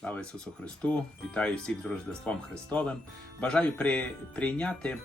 Слава Ісусу Христу! Вітаю всіх з Рождеством Христовим. Бажаю при, прийняти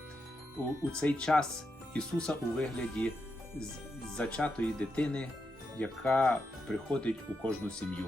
у, у цей час Ісуса у вигляді зачатої дитини, яка приходить у кожну сім'ю.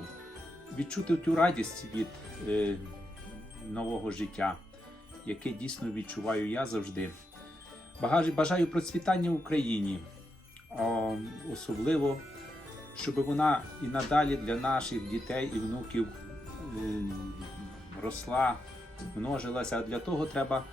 Відчути ту радість від е, нового життя, яке дійсно відчуваю я завжди. Бажаю процвітання Україні, особливо, щоб вона і надалі для наших дітей і внуків росла, множилася. А для того треба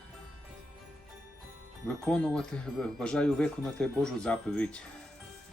виконувати, бажаю виконати Божу заповідь.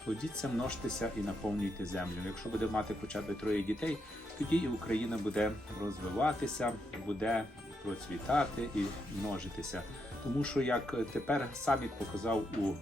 Плодіться, множтеся і наповнюйте землю. Якщо буде мати хоча б троє дітей, тоді і Україна буде розвиватися, буде процвітати і множитися. Тому що як тепер саміт показав у,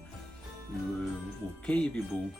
у Києві, був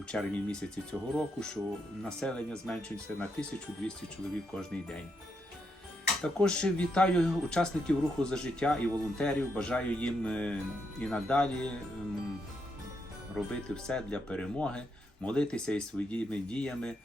у червні місяці цього року, що населення зменшується на 1200 чоловік кожний день. Також вітаю учасників руху за життя і волонтерів. Бажаю їм е, і надалі робити все для перемоги, молитися і своїми діями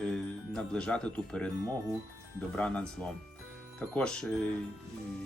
е, наближати ту перемогу добра над злом. Також е,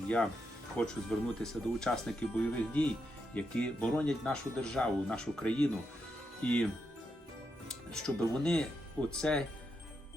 я хочу звернутися до учасників бойових дій, які боронять нашу державу, нашу країну, і щоб вони оце,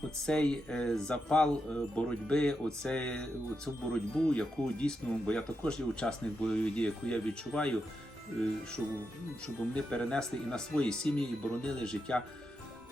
оцей е, запал е, боротьби, оце, оцю боротьбу, яку дійсно, бо я також є учасник бойових дій, яку я відчуваю, е, щоб, щоб вони перенесли і на свої сім'ї і боронили життя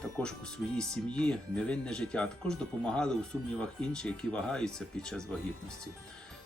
також у своїй сім'ї, невинне життя, а також допомагали у сумнівах інші, які вагаються під час вагітності.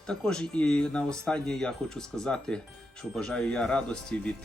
Також і на останнє я хочу сказати, що бажаю я радості від,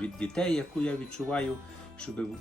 від дітей, яку я відчуваю, щоб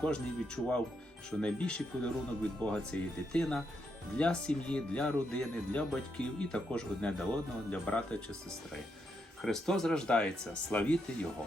кожен відчував, що найбільший подарунок від Бога це є дитина для сім'ї, для родини, для батьків і також одне до одного для брата чи сестри. Христос рождається, славіти Його!